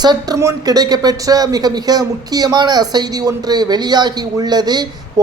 சற்று முன் கிடைக்கப்பெற்ற மிக மிக முக்கியமான செய்தி ஒன்று வெளியாகி உள்ளது.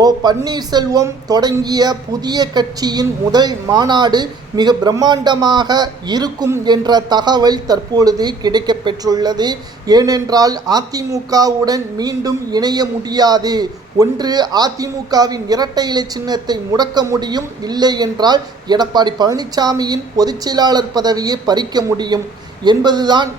ஓ பன்னீர்செல்வம் தொடங்கிய புதிய கட்சியின் முதல் மாநாடு மிக பிரம்மாண்டமாக இருக்கும் என்ற தகவல் தற்பொழுது கிடைக்கப்பெற்றுள்ளது. ஏனென்றால் அதிமுகவுடன் மீண்டும் இணைய முடியாது. ஒன்று அதிமுகவின் இரட்டை இலை சின்னத்தை முடக்க முடியும் இல்லை என்றால் எடப்பாடி பழனிசாமியின் பொதுச்செயலாளர் பதவியை பறிக்க முடியும். என்பதுதான்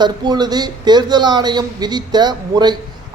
தற்பொழுது தேர்தல் ஆணையம் விதித்த முறை.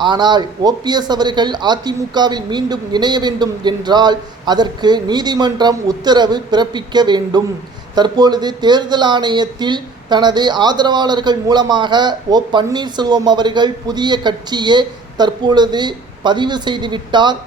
ஆனால் ஓபிஎஸ் அவர்கள் அதிமுகவில் மீண்டும் இணைய வேண்டும் என்றால் அதற்கு நீதிமன்றம் உத்தரவு பிறப்பிக்க வேண்டும். தற்பொழுது தேர்தல் ஆணையத்தில் தனது ஆதரவாளர்கள் மூலமாக ஓ பன்னீர்செல்வம் அவர்கள் புதிய கட்சியே தற்பொழுது பதிவு செய்துவிட்டார்.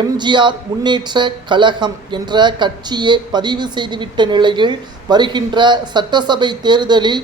எம்ஜிஆர் முன்னேற்ற கழகம் என்ற கட்சியே பதிவு செய்துவிட்ட நிலையில் வருகின்ற சட்டசபை தேர்தலில்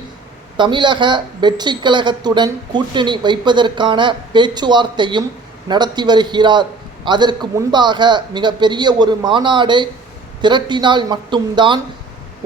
தமிழக வெற்றி கழகத்துடன் கூட்டணி வைப்பதற்கான பேச்சுவார்த்தையும் நடத்தி வருகிறார். அதற்கு முன்பாக மிகப்பெரிய ஒரு மாநாடை திரட்டினால் மட்டும்தான்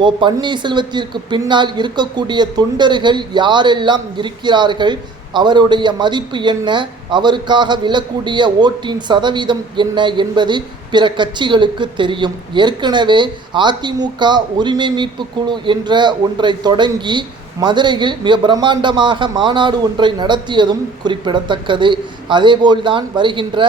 ஓ பன்னீர்செல்வத்திற்கு பின்னால் இருக்கக்கூடிய தொண்டர்கள் யாரெல்லாம் இருக்கிறார்கள் அவருடைய மதிப்பு என்ன அவருக்காக விழக்கூடிய ஓட்டின் சதவீதம் என்ன என்பது பிற கட்சிகளுக்கு தெரியும். ஏற்கனவே அதிமுக உரிமை மீட்பு குழு என்ற ஒன்றை தொடங்கி மதுரையில் மிக பிரம்மாண்டமாக மாநாடு ஒன்றை நடத்தியதும் குறிப்பிடத்தக்கது. அதேபோல்தான் வருகின்ற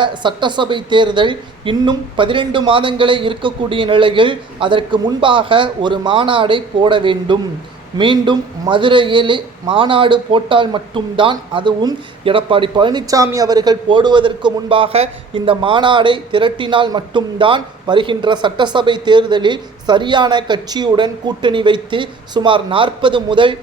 சட்டசபை தேர்தல் இன்னும் பதினெண்டு மாதங்களே இருக்கக்கூடிய நிலையில் அதற்கு முன்பாக ஒரு மாநாடை போட வேண்டும். மீண்டும் மதுரையிலே மாநாடு போட்டால் மட்டும்தான் அதுவும் எடப்பாடி பழனிசாமி அவர்கள் போடுவதற்கு முன்பாக இந்த மாநாடை திரட்டினால் மட்டும்தான் வருகின்ற சட்டசபை தேர்தலில் சரியான கட்சியுடன் கூட்டணி வைத்து சுமார் நாற்பது முதல்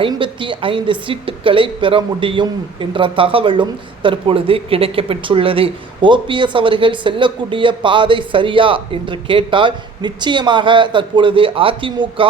ஐம்பத்தி ஐந்து சீட்டுக்களை பெற முடியும் என்ற தகவலும் தற்பொழுது கிடைக்கப்பெற்றுள்ளது. ஓபிஎஸ் அவர்கள் செல்லக்கூடிய பாதை சரியா என்று கேட்டால் நிச்சயமாக தற்பொழுது அதிமுக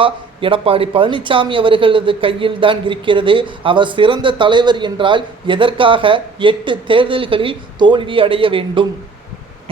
எடப்பாடி பழனிசாமி அவர்களது கையில்தான் இருக்கிறது. அவர் சிறந்த தலைவர் என்றால் எதற்காக? எட்டு தேர்தல்களில் தோல்வி அடைய வேண்டும்.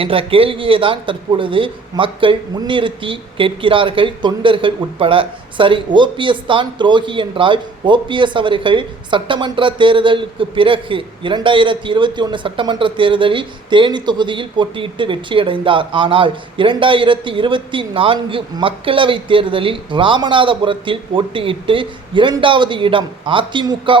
என்ற கேள்வியை தான் தற்பொழுது மக்கள் முன்னிறுத்தி கேட்கிறார்கள் தொண்டர்கள் உட்பட. சரி ஓபிஎஸ் தான் துரோகி என்றால் ஓபிஎஸ் அவர்கள் சட்டமன்ற தேர்தலுக்கு பிறகு இரண்டாயிரத்தி இருபத்தி ஒன்று சட்டமன்ற தேர்தலில் தேனி தொகுதியில் போட்டியிட்டு வெற்றியடைந்தார். ஆனால் இரண்டாயிரத்தி இருபத்தி நான்கு மக்களவை தேர்தலில் ராமநாதபுரத்தில் போட்டியிட்டு இரண்டாவது இடம் அதிமுக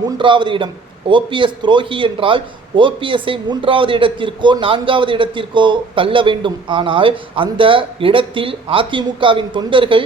மூன்றாவது இடம். ஓபிஎஸ் துரோகி என்றால் ஓபிஎஸ்ஐ மூன்றாவது இடத்திற்கோ நான்காவது இடத்திற்கோ தள்ள வேண்டும். ஆனால் அந்த இடத்தில் அதிமுகவின் தொண்டர்கள்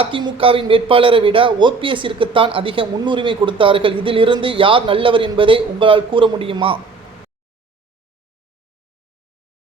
அதிமுகவின் வேட்பாளரை விட ஓபிஎஸ்ஸிற்குத்தான் அதிக முன்னுரிமை கொடுத்தார்கள். இதிலிருந்து யார் நல்லவர் என்பதை உங்களால் கூற முடியுமா?